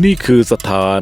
นี่คือสถาน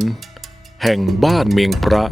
แห่งบ้านเมียงพระ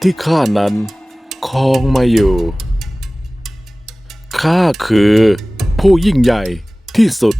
ที่ข้านั้นครองมาอยู่ข้าคือผู้ยิ่งใหญ่ที่สุด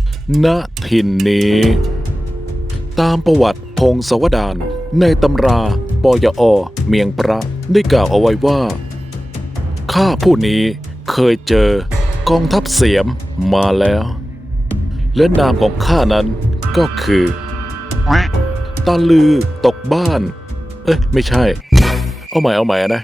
ณถิ่นนี้ ตามประวัติพงศวดานในตำราปยอเมียงพระได้กล่าวเอาไว้ว่า ข้าผู้นี้เคยเจอกองทัพเสียมมาแล้ว และนามของข้านั้นก็คือ ตาลือตกบ้าน เอ้ยไม่ใช่ เอาใหม่เอาใหม่นะ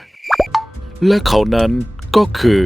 และเขานั้นก็คือ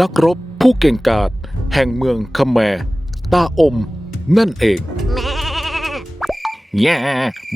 นักรบผู้เก่งกาจแห่งเมืองคแมรตาอม นั่นเองแย่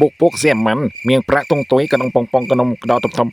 บุกพวกเสียมมัน เมียงพระตรงตัวกระนองปองปองกระนองกระดอตบทำ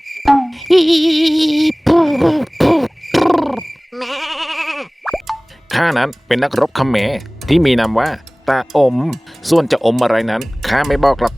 ข้านั้นเป็นนักรบเขมรที่มีนามว่า ตาอม ส่วนจะอมอะไรนั้นข้าไม่บอกหรอก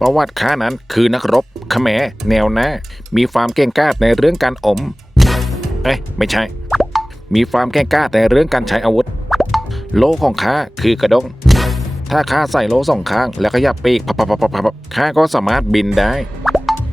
ประวัติข้านั้นคือนักรบเขมแนวหน้ามีความเก่งกาจในเรื่องการอม เอ้ยไม่ใช่ มีความเก่งกาจในเรื่องการใช้อาวุธ โลของข้าคือกระดง ถ้าข้าใส่โลสองข้าง แล้วขยับปีกพับพับพับพับพับข้าก็สามารถบินได้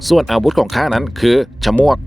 ส่วนอาวุธของข้านั้นคือชมวก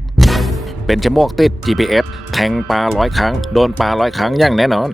เป็นชมวกติด GPS แทงปลาร้อยครั้ง โดนปลาร้อยครั้งอย่างแน่นอน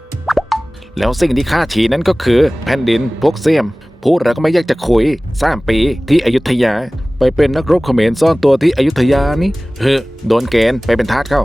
แล้วสิ่งที่ข้าฉีนั้นก็คือแผ่นดินพวกเสียม พูดแล้วก็ไม่อยากจะคุยสามปีที่อยุธยา ไปเป็นนักรบเขมรซ่อนตัวที่อยุธยานี่เฮ้อโดนเกณฑ์ไปเป็นทาสเข้า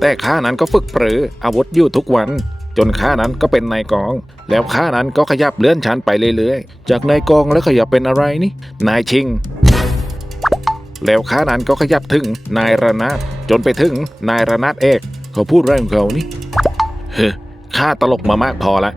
แต่ข้านั้นก็ฝึกปรืออาวุธอยู่ทุกวัน จนข้านั้นก็เป็นนายกอง แล้วข้านั้นก็ขยับเลื่อนชั้นไปเรื่อยๆ จากนายกองแล้วขยับเป็นอะไรนี่ นายชิง แล้วข้านั้นก็ขยับถึงนายระนาดจนไปถึงนายระนาดเอก เขาพูดอะไรของเขานี่เฮ้อ ข้าตลกมามากพอละ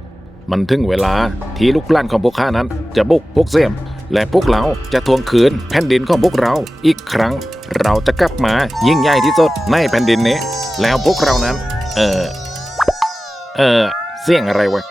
มันถึงเวลาที่ลูกหล้านของพวกข้านั้น จะบุกพวกเสียม และพวกเราจะทวงคืนแผ่นดินของพวกเราอีกครั้ง เราจะกลับมายิ่งใหญ่ที่สุดในแผ่นดินนี้ แล้วพวกเรานั้น เออเออเสียงอะไรวะ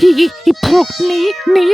ฮิฮิฮิพวกนี้นี้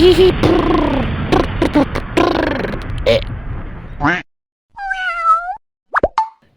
ฮิฮิ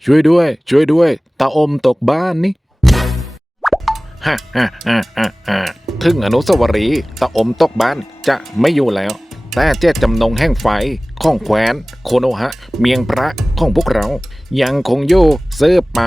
ช่วยด้วย ช่วยด้วย ตาอมตกบ้านนี่ฮ่าฮ่าฮ่าฮ่าฮ่าถึงอนุสาวรีย์ตะอมตกบ้านจะไม่อยู่แล้ว แต่เจตจำนงแห่งไฟของแควนโคโนฮะ เมียงพระของพวกเรา ยังคงอยู่เสื้อไป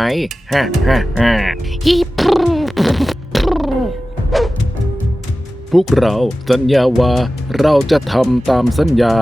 ฮ่าฮ่าฮ่าฮิพพวกเราสัญญาว่าเราจะทำตามสัญญา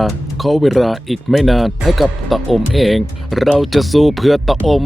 ขอเวลาอีกไม่นานให้กับตาอมเอง เราจะสู้เพื่อตาอม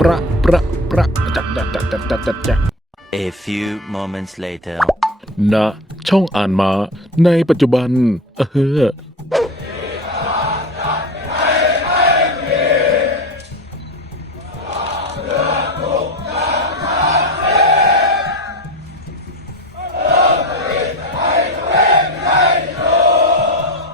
ประประประจักจักจักจักจักจักจัก A few moments later. ณช่องอ่านมาในปัจจุบัน เออ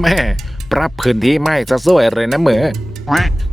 แม่ปรับพื้นที่ไม่จะสวยเลยนะเหมือ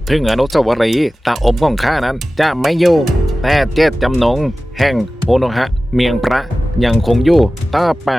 ถึงอนุสาวรีย์ตาอมของข้านั้นจะไม่อยู่ แต่เจตจำนง แห่งโอโนฮะ เมียงพระยังคงอยู่ต่อไป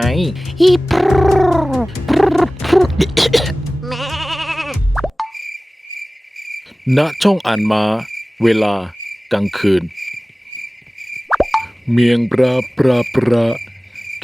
ฮิพณช่องอ่านมา เวลากลางคืน เมียงปราปราปรา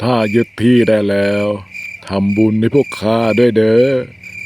ถ้ายึดที่ได้แล้วทำบุญให้พวกข้าด้วยเด้อ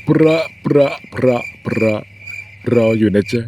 พระพระพระพระรออยู่นะจ๊ะ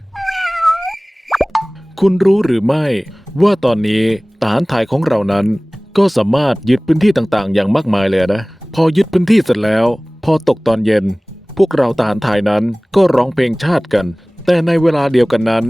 คุณรู้หรือไม่ว่าตอนนี้ทหารไทยของเรานั้น ก็สามารถยึดพื้นที่ต่างๆ อย่างมากมายเลยนะ พอยึดพื้นที่เสร็จแล้ว พอตกตอนเย็น พวกเราทหารไทยนั้นก็ร้องเพลงชาติกัน แต่ในเวลาเดียวกันนั้น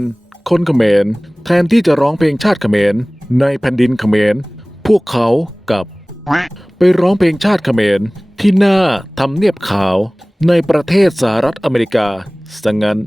คนเขมร แทนที่จะร้องเพลงชาติเขมร ในแผ่นดินเขมร พวกเขากับ ไปร้องเพลงชาติเขมร ที่หน้าทำเนียบขาวในประเทศสหรัฐอเมริกาสังงั้น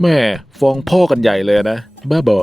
แม่ฟ้องพ่อกันใหญ่เลยนะ บ้าบอ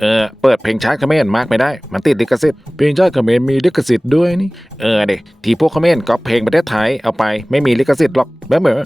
เออเปิดเพลงชาติเขมรมากไม่ได้ มันติดลิขสิทธิ์เพลงชาติเขมรมีลิขสิทธิ์ด้วยนี่ เออเด็ที่พวกเขมรก็เพลงประเทศไทยเอาไปไม่มีลิขสิทธิ์หรอกแบบเหมือ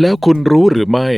แล้วคุณรู้หรือไม่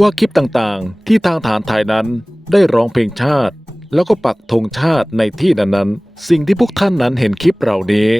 ว่าคลิปต่างๆ ที่ทางฐานไทยนั้นได้ร้องเพลงชาติ แล้วก็ปักธงชาติในที่นั้นๆ สิ่งที่พวกท่านนั้นเห็นคลิปเหล่านี้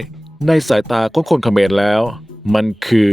ในสายตาของคนเขมรแล้ว มันคือ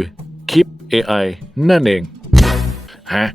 คลิป AI นั่นเองฮะ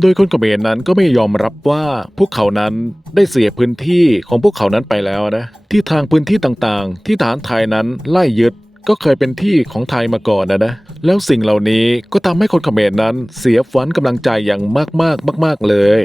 โดยคนเขมรนั้นก็ไม่ยอมรับว่าพวกเขานั้นได้เสียพื้นที่ของพวกเขานั้นไปแล้วนะ ที่ทางพื้นที่ต่างๆ ที่ฐานไทยนั้นไล่ยึด ก็เคยเป็นที่ของไทยมาก่อนนะนะ แล้วสิ่งเหล่านี้ก็ทำให้คนเขมรนั้นเสียฝันกำลังใจอย่างมากๆ มาก ๆ เลย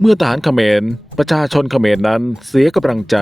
เมื่อทหารเขมรประชาชนเขมรนั้นเสียกำลังใจ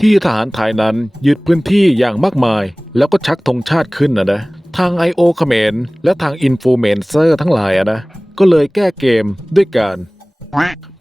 ที่ทหารไทยนั้นยึดพื้นที่อย่างมากมาย แล้วก็ชักธงชาติขึ้นนะนะทาง I.O. เขมรและทางอินฟูเมนเซอร์ทั้งหลายนะก็เลยแก้เกมด้วยการ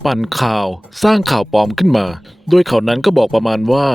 ปั่นข่าวสร้างข่าวปลอมขึ้นมา โดยเขานั้นก็บอกประมาณว่า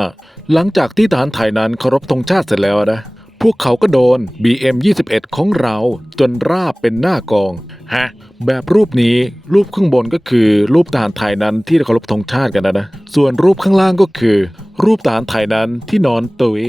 หลังจากที่ทหารไทยนั้นเคารพธงชาติเสร็จแล้วนะ พวกเขาก็โดน BM 21 ของเราจนราบเป็นหน้ากอง ฮะ แบบรูปนี้รูปข้างบนก็คือรูปทหารไทยนั้นที่เคารพธงชาติกันนะนะ ส่วนรูปข้างล่างก็คือ รูปทหารไทยนั้นที่นอนตุย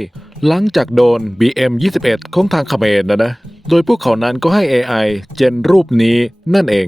หลังจากโดน BM 21 ของทางเขมรนะนะ โดยพวกเขานั้นก็ให้ AI เจนรูปนี้นั่นเอง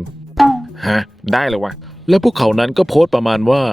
ฮะ ได้เลยวะ และพวกเขานั้นก็โพสต์ประมาณว่า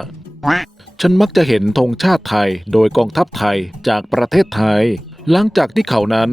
ฉันมักจะเห็นธงชาติไทยโดยกองทัพไทยจากประเทศไทย หลังจากที่เขานั้น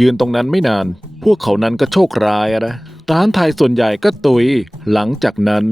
ยืนตรงนั้นไม่นาน พวกเขานั้นก็โชคร้ายนะทหารไทยส่วนใหญ่ก็ตุย หลังจากนั้น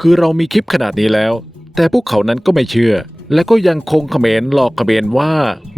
คือเรามีคลิปขนาดนี้แล้ว แต่พวกเขานั้นก็ไม่เชื่อ และก็ยังคงเขมรหลอกเขมรว่า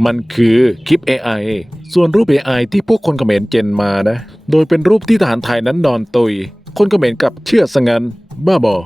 มันคือคลิป AI ส่วนรูป AI ที่พวกคนเขมรเจนมานะ โดยเป็นรูปที่ทหารไทยนั้นนอนตุย คนเขมรกับเชื่อซะงั้น บ้าบอ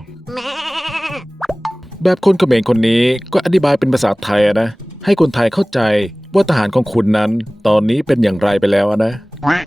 แบบคนเขมรคนนี้ก็อธิบายเป็นภาษาไทยอะนะ ให้คนไทยเข้าใจว่าทหารของคุณนั้น ตอนนี้เป็นอย่างไรไปแล้วอะนะ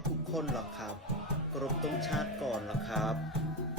ทุกคนหรอกครับกรบตรงชาติก่อนหรอกครับ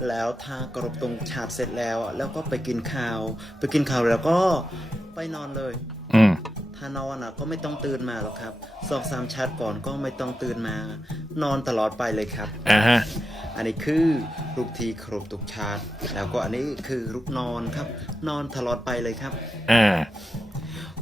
แล้วถ้ากรบตรงชาติเสร็จแล้วอะแล้วก็ไปกินข้าว ไปกินข้าวแล้วก็ไปนอนเลย อืม ถ้านอนอะก็ไม่ต้องตื่นมาหรอกครับสองสามชาติก่อนก็ไม่ต้องตื่นมา นอนตลอดไปเลยครับ อ่าฮะ อันนี้คือรูปที่ครบทุกชาติแล้วก็อันนี้คือรูปนอนครับ นอนตลอดไปเลยครับ อ่า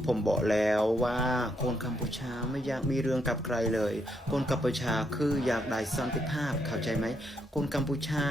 ผมบอกแล้วว่าคนกัมพูชาไม่อยากมีเรื่องกับใครเลย คนกัมพูชาคืออยากได้สันติภาพเข้าใจไหม คนกัมพูชา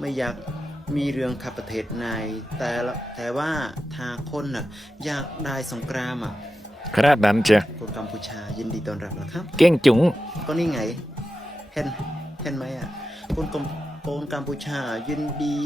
ไม่อยากมีเรื่องขับประเทศในแต่ละแต่ว่าถ้าคนน่ะอยากได้สงครามอะขนาดนั้นเชียคนกัมพูชายินดีต้อนรับนะครับ เก้งจุ๋งก็นี่ไงเห็นเห็นไหมอะ คนกัมคนกัมพูชายินดี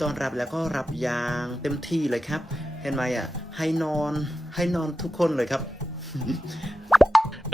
ต้อนรับแล้วก็รับอยางเต็มที่เลยครับ เห็นไหมอะ ให้นอนให้นอนทุกคนเลยครับ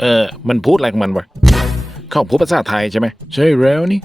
เออ มันพูดอะไรของมันวะ เขาพูดภาษาไทยใช่ไหม ใช่แล้วนี่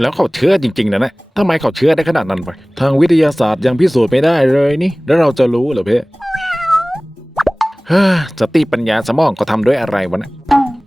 แล้วเขาเชื่อจริง ๆนะนะทำไมเขาเชื่อได้ขนาดนั้นวะ ทางวิทยาศาสตร์ยังพิสูจน์ไม่ได้เลยนี่ แล้วเราจะรู้เหรอเพ่เฮ้อสติปัญญาสมองเขาทำด้วยอะไรวะนะ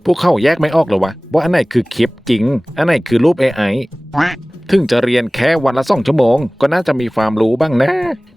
พวกเขาแยกไม่ออกเหรอวะ ว่าอันไหนคือคลิปจริง อันไหนคือรูป AI ถึงจะเรียนแค่วันละสองชั่วโมง ก็น่าจะมีความรู้บ้างนะ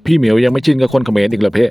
พี่เหมียวยังไม่ชินกับคนเขมรอีกเหรอเพ่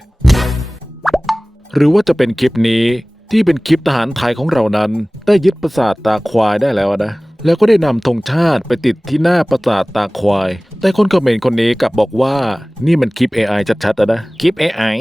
หรือว่าจะเป็นคลิปนี้ที่เป็นคลิปทหารไทยของเรานั้น ได้ยึดปราสาทตาควายได้แล้วนะ แล้วก็ได้นำธงชาติไปติดที่หน้าปราสาทตาควาย แต่คนเขมรคนนี้กลับบอกว่า นี่มันคลิป AI ชัดๆนะคลิป AI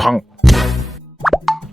พอง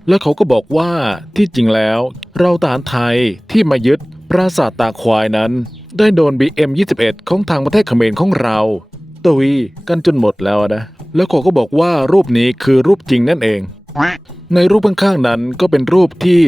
แล้วเขาก็บอกว่าที่จริงแล้ว เราทหารไทยที่มายึดปราสาทตาควายนั้น ได้โดน BM 21 ของทางประเทศเขมรของเราตุยกันจนหมดแล้วนะ แล้วเขาก็บอกว่ารูปนี้คือรูปจริงนั่นเอง ในรูปข้างๆนั้นก็เป็นรูปที่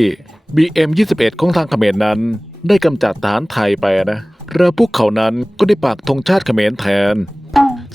BM 21 ของทางเขมรนั้น ได้กำจัดทหารไทยไปนะแล้วพวกเขานั้นก็ได้ปักธงชาติเขมรแทน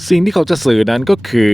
สิ่งที่เขาจะสื่อนั้นก็คือ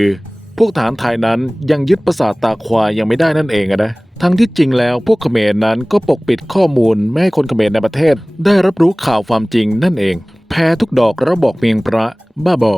พวกทหารไทยนั้นยังยึดปราสาทตาควายยังไม่ได้นั่นเองอะนะทั้งที่จริงแล้วพวกเขมรนั้นก็ปกปิดข้อมูลไม่ให้คนเขมรในประเทศ ได้รับรู้ข่าวความจริงนั่นเอง แพ้ทุกดอกแล้วบอกเมียงพระบ้าบอ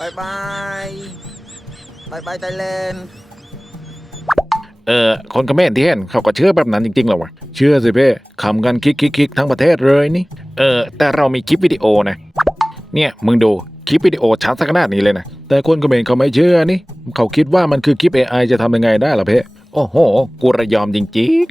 บายบายบายบายไทยแลนด์เออคนเขมรที่เห็นเขาก็เชื่อแบบนั้นจริงๆเหรอวะเชื่อสิเพ่ขำกันคิกคิกคิกทั้งประเทศเลยนี่ เออแต่เรามีคลิปวิดีโอนะ เนี่ยมึงดู คลิปวิดีโอชัดสักขนาดนี้เลยนะ แต่คนเขมรเขาไม่เชื่อนี่ เขาคิดว่ามันคือคลิป AI จะทำยังไงได้ล่ะเพ่โอ้โห กูระยอมจริง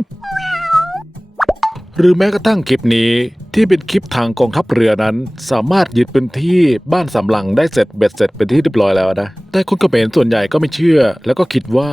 หรือแม้กระทั่งคลิปนี้ที่เป็นคลิปทางกองทัพเรือนั้น สามารถยึดพื้นที่บ้านสำหลังได้เสร็จเบ็ดเสร็จเป็นที่เรียบร้อยแล้วนะ แต่คนเขมรส่วนใหญ่ก็ไม่เชื่อ แล้วก็คิดว่า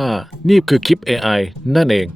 นี่คือคลิป AI นั่นเอง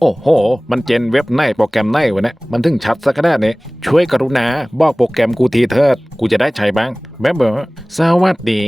โอ้โห มันเจนเว็บไนโปรแกรมไนวะเนี่ยมันถึงชัดสักขนาดนี้ ช่วยกรุณาบอกโปรแกรมกูทีเถิด กูจะได้ใช้บ้างแม่เบสวัสดี